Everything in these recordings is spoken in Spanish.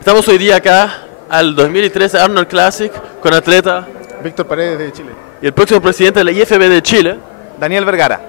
Estamos hoy día acá al 2013 Arnold Classic con atleta Víctor Paredes de Chile. y el próximo presidente de la IFB de Chile. Daniel Vergara.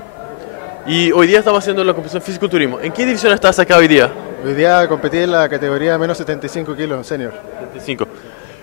Y hoy día estamos haciendo la competición físico-turismo. ¿En qué división estás acá hoy día? Hoy día competí en la categoría menos 75 kilos senior. 25.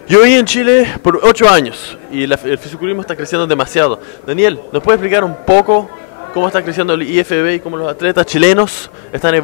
Yo viví en Chile por 8 años y la- el fisiculturismo está creciendo demasiado. Daniel, ¿nos puede explicar un poco cómo está creciendo el IFB y cómo los atletas chilenos están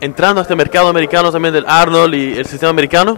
entrando a este mercado americano también del Arnold y el sistema americano?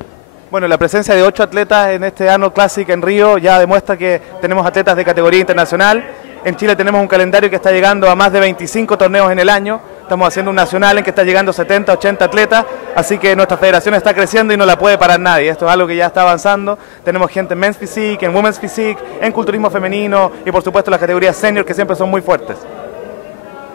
Bueno, la presencia de ocho atletas en este Arnold Classic en Río ya demuestra que tenemos atletas de categoría internacional. En Chile tenemos un calendario que está llegando a más de 25 torneos en el año. Estamos haciendo un nacional en que está llegando 70, 80 atletas. Así que nuestra federación está creciendo y no la puede parar nadie. Esto es algo que ya está avanzando. Tenemos gente en Men's Physique, en Women's Physique, en culturismo femenino y por supuesto las categorías senior que siempre son muy fuertes.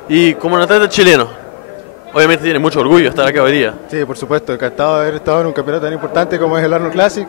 Y como un atleta chileno, obviamente tiene mucho orgullo estar acá hoy día. Sí, por supuesto, encantado de haber estado en un campeonato tan importante como es el Arnold Classic.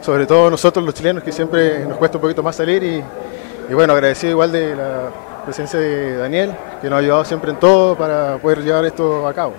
Sobre todo nosotros los chilenos que siempre nos cuesta un poquito más salir y, y bueno, agradecido igual de la presencia de Daniel, que nos ha ayudado siempre en todo para poder llevar esto a cabo.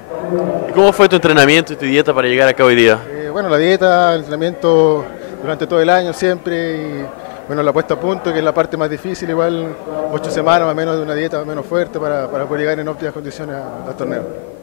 ¿Y cómo fue tu entrenamiento y tu dieta para llegar acá hoy día? Eh, bueno, la dieta, el entrenamiento durante todo el año siempre y bueno, la puesta a punto, que es la parte más difícil, igual ocho semanas más o menos de una dieta más o menos fuerte para, para poder llegar en óptimas condiciones al torneo.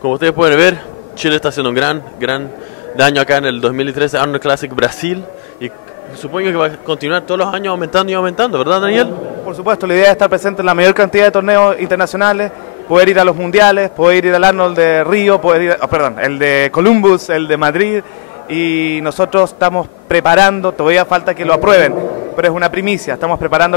Como ustedes pueden ver, Chile está haciendo un gran, gran daño acá en el 2013 Arnold Classic Brasil y supongo que va a continuar todos los años aumentando y aumentando, ¿verdad Daniel? Por supuesto, la idea es estar presente en la mayor cantidad de torneos internacionales, poder ir a los mundiales, poder ir al Arnold de Río, poder ir, ah, perdón, el de Columbus, el de Madrid, y nosotros estamos preparando, todavía falta que lo aprueben, pero es una primicia, estamos preparando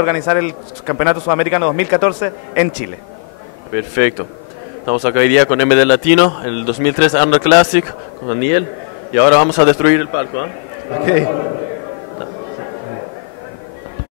organizar el Campeonato Sudamericano 2014 en Chile. Perfecto. Estamos acá hoy día con MD Latino, el 2013 Arnold Classic, con Daniel, y ahora vamos a destruir el palco. ¿ah? Ok.